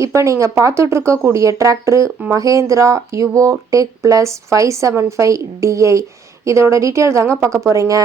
இப்போ நீங்கள் பார்த்துட்ருக்கக்கூடிய tractor Mahindra Yuvo tech plus five seven five DI இதோட டீட்டெயில் தாங்க பார்க்க போகிறீங்க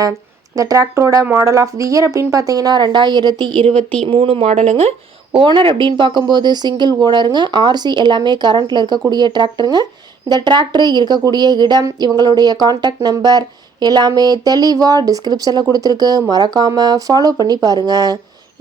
இந்த டிராக்டரோட மாடல் ஆஃப் தி இயர் அப்படின்னு பார்த்தீங்கன்னா ரெண்டாயிரத்தி இருபத்தி மூணு மாடலுங்க ஓனர் அப்படின்னு பார்க்கும்போது சிங்கிள் ஓனருங்க ஆர்சி எல்லாமே கரண்ட்டில் இருக்கக்கூடிய டிராக்டருங்க இந்த டிராக்டர் இருக்கக்கூடிய இடம் இவங்களுடைய காண்டாக்ட் நம்பர் எல்லாமே தெளிவாக டிஸ்கிரிப்ஷனில் கொடுத்துருக்கு. மறக்காமல் ஃபாலோ பண்ணி பாருங்கள்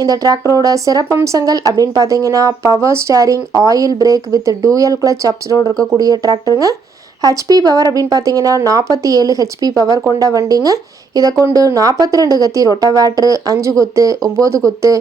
இந்த டிராக்டரோட சிறப்பம்சங்கள் அப்படின்னு பார்த்தீங்கன்னா power steering oil brake with dual clutch அப்ஸ்டோடு இருக்கக்கூடிய டிராக்டருங்க. ஹெச்பி பவர் அப்படின்னு பார்த்தீங்கன்னா நாற்பத்தி ஏழு ஹெச்பி பவர் கொண்ட வண்டிங்க. இதை கொண்டு நாற்பத்தி ரெண்டு கத்தி ரொட்டவேட்ரு அஞ்சு கொத்து ஒம்பது கொத்து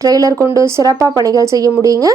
ட்ரெய்லர் கொண்டு சிறப்பாக பணிகள் செய்ய முடியுங்க.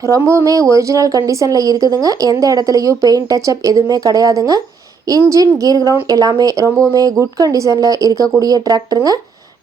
ரொம்பவுமே ஒரிஜினல் கண்டிஷனில் இருக்குதுங்க. எந்த இடத்துலையும் பெயிண்ட் டச்சப் எதுவுமே கிடையாதுங்க. இன்ஜின் கீர் கிரவுண்ட் எல்லாமே ரொம்பவுமே குட் கண்டிஷனில் இருக்கக்கூடிய டிராக்டருங்க.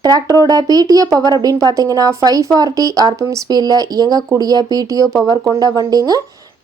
டிராக்டரோட பிடிஓ பவர் அப்படின்னு பார்த்தீங்கன்னா ஃபைவ் ஃபார்ட்டி ஆர்பிஎம் ஸ்பீடில் இயங்கக்கூடிய பிடிஓ பவர் கொண்ட வண்டிங்க.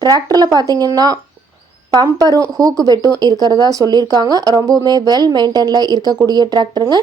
டிராக்டரில் பார்த்தீங்கன்னா பம்பரும் ஹூக்கு வெட்டும் இருக்கிறதா சொல்லியிருக்காங்க. ரொம்பவுமே வெல் மெயின்டைனில் இருக்கக்கூடிய டிராக்டருங்க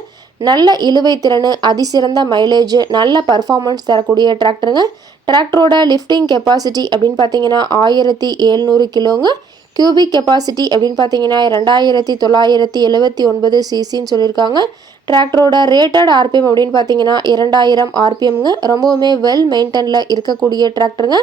நல்ல இழுவை திறன் அதிசிறந்த மைலேஜ் நல்ல பர்ஃபார்மன்ஸ் தரக்கூடிய டிராக்டருங்க டிராக்டரோட லிஃப்டிங் கெப்பாசிட்டி அப்படின்னு பார்த்தீங்கன்னா ஆயிரத்தி எழுநூறு கிலோங்க. கியூபிக் கெப்பாசிட்டி அப்படின்னு பார்த்தீங்கன்னா ரெண்டாயிரத்தி தொள்ளாயிரத்தி எழுபத்தி ஒன்பது சிசின்னு சொல்லியிருக்காங்க. டிராக்டரோட ரேட்டட் ஆர்பிஎம் அப்படின்னு பார்த்தீங்கன்னா இரண்டாயிரம் ஆர்பிஎம்ங்க ரொம்பவுமே வெல் மெயின்டெனில் இருக்கக்கூடிய டிராக்டருங்க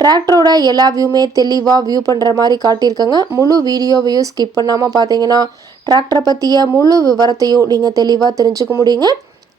டிராக்டரோட எல்லா வியூமே தெளிவாக வியூ பண்ணுற மாதிரி காட்டியிருக்கங்க. முழு வீடியோவையும் ஸ்கிப் பண்ணாமல் பார்த்தீங்கன்னா டிராக்டரை பற்றிய முழு விவரத்தையும் நீங்கள் தெளிவாக தெரிஞ்சுக்க முடியுங்க.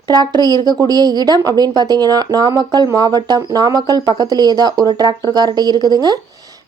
டிராக்டர் இருக்கக்கூடிய இடம் அப்படின்னு பார்த்தீங்கன்னா நாமக்கல் மாவட்டம் நாமக்கல் பக்கத்துலேயே தான் ஒரு டிராக்டர்கார்ட்ட இருக்குதுங்க.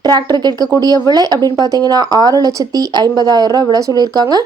டிராக்டருக்கு எடுக்கக்கூடிய விலை அப்படின்னு பார்த்தீங்கன்னா ஆறு லட்சத்தி ஐம்பதாயிரரூவா விலை சொல்லியிருக்காங்க.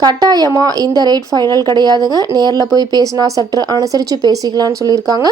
கட்டாயமாக இந்த ரேட் ஃபைனல் கிடையாதுங்க. நேரில் போய் பேசினா சற்று அனுசரித்து பேசிக்கலான்னு சொல்லியிருக்காங்க.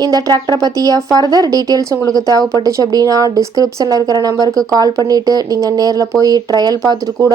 இந்த டிராக்டரை பற்றிய ஃபர்தர் டீட்டெயில்ஸ் உங்களுக்கு தேவைப்பட்டுச்சு அப்படின்னா டிஸ்கிரிப்ஷனில் இருக்கிற நம்பருக்கு கால் பண்ணிவிட்டு நீங்கள் நேரில் போய் ட்ரையல் பார்த்துட்டு கூட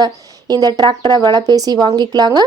இந்த டிராக்டரை விலை பேசி வாங்கிக்கலாங்க.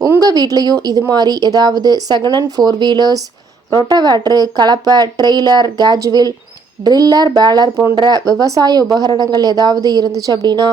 உங்கள் வீட்லேயும் இது மாதிரி ஏதாவது second hand four wheelers rotavator கலப்பை ட்ரெய்லர் கேஜுவில் ட்ரில்லர் பேலர் போன்ற விவசாய உபகரணங்கள் ஏதாவது இருந்துச்சு அப்படின்னா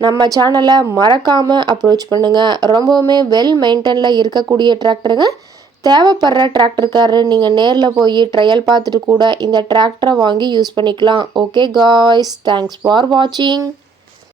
நம்ம சேனலை மறக்காமல் அப்ரோச் பண்ணுங்கள் ரொம்பவுமே வெல் மெயின்டெனில் இருக்கக்கூடிய டிராக்டருங்க தேவைப்படுற டிராக்டருக்காரரு நீங்கள் நேரில் போய் ட்ரையல் பார்த்துட்டு கூட இந்த டிராக்டரை வாங்கி யூஸ் பண்ணிக்கலாம். ஓகே காய்ஸ் தேங்க்ஸ் ஃபார் வாட்சிங்